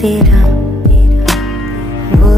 तेरा वो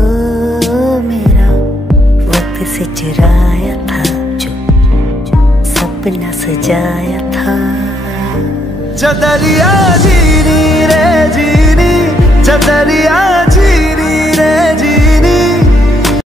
मेरा वक्त से चुराया था जो सपना सजाया था। जदरिया जी